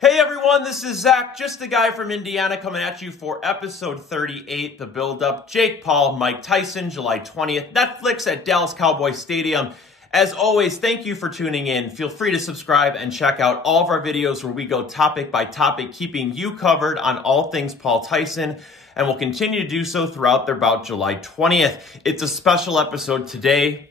Hey everyone, this is Zach, just a guy from Indiana coming at you for episode 38, the build up. Jake Paul, Mike Tyson, July 20th, Netflix at Dallas Cowboy Stadium. As always, thank you for tuning in. Feel free to subscribe and check out all of our videos where we go topic by topic, keeping you covered on all things Paul Tyson, and we'll continue to do so throughout their bout July 20th. It's a special episode today,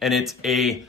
and it's a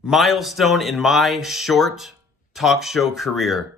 milestone in my short talk show career.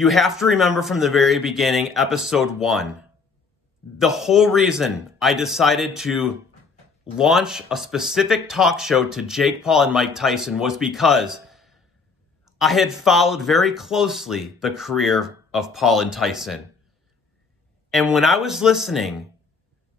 You have to remember from the very beginning, episode one, the whole reason I decided to launch a specific talk show to Jake Paul and Mike Tyson was because I had followed very closely the career of Paul and Tyson. And when I was listening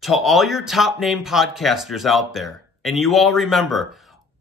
to all your top name podcasters out there, and you all remember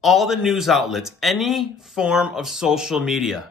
all the news outlets, any form of social media,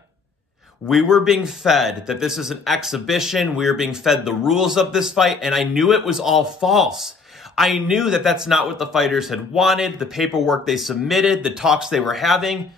we were being fed that this is an exhibition. We were being fed the rules of this fight, and I knew it was all false. I knew that that's not what the fighters had wanted, the paperwork they submitted, the talks they were having.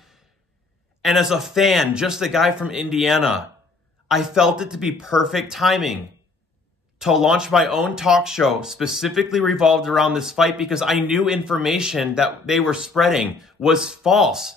And as a fan, just a guy from Indiana, I felt it to be perfect timing to launch my own talk show specifically revolved around this fight because I knew information that they were spreading was false.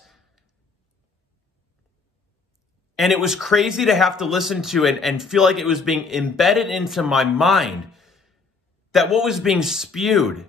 And it was crazy to have to listen to it and feel like it was being embedded into my mind that what was being spewed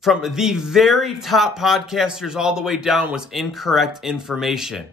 from the very top podcasters all the way down was incorrect information.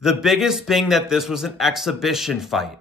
The biggest being that this was an exhibition fight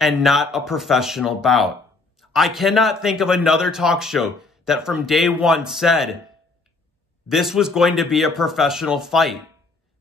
and not a professional bout. I cannot think of another talk show that from day one said this was going to be a professional fight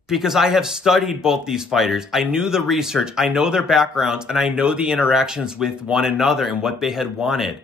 because I have studied both these fighters. I knew the research, I know their backgrounds, and I know the interactions with one another and what they had wanted.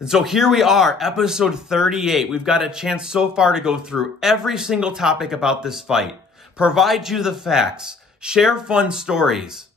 And so here we are, episode 38. We've got a chance so far to go through every single topic about this fight, provide you the facts, share fun stories.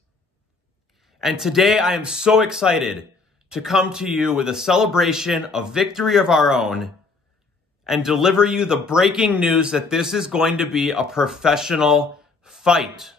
And today I am so excited to come to you with a celebration of victory of our own and deliver you the breaking news that this is going to be a professional fight.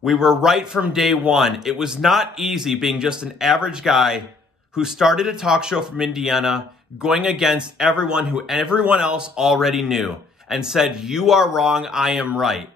We were right from day one. It was not easy being just an average guy who started a talk show from Indiana going against everyone who everyone else already knew and said, You are wrong, I am right.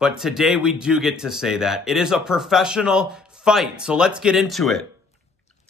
But today we do get to say that. It is a professional fight. So let's get into it.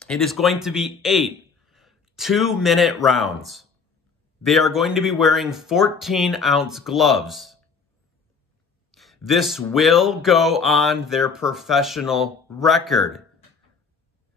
It is going to be eight two minute rounds. They are going to be wearing 14 ounce gloves. This will go on their professional record.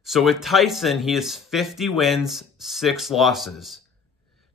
So with Tyson, he is 50 wins, six losses.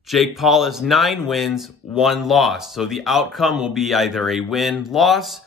Jake Paul is nine wins, one loss. So the outcome will be either a win, loss,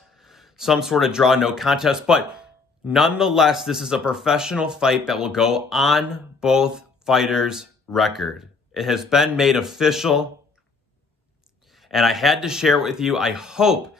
some sort of draw, no contest. But nonetheless, this is a professional fight that will go on both fighters' record. It has been made official. And I had to share it with you. I hope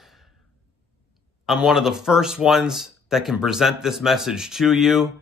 I'm one of the first ones that can present this message to you.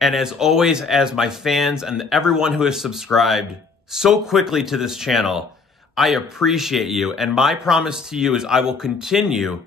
And as always, as my fans and everyone who has subscribed so quickly to this channel, I appreciate you. And my promise to you is I will continue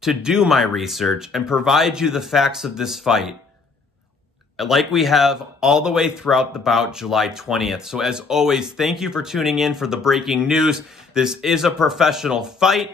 to do my research and provide you the facts of this fight like we have all the way throughout the bout July 20th. So as always, thank you for tuning in for the breaking news. This is a professional fight.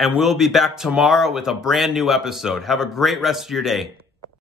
And we'll be back tomorrow with a brand new episode. Have a great rest of your day.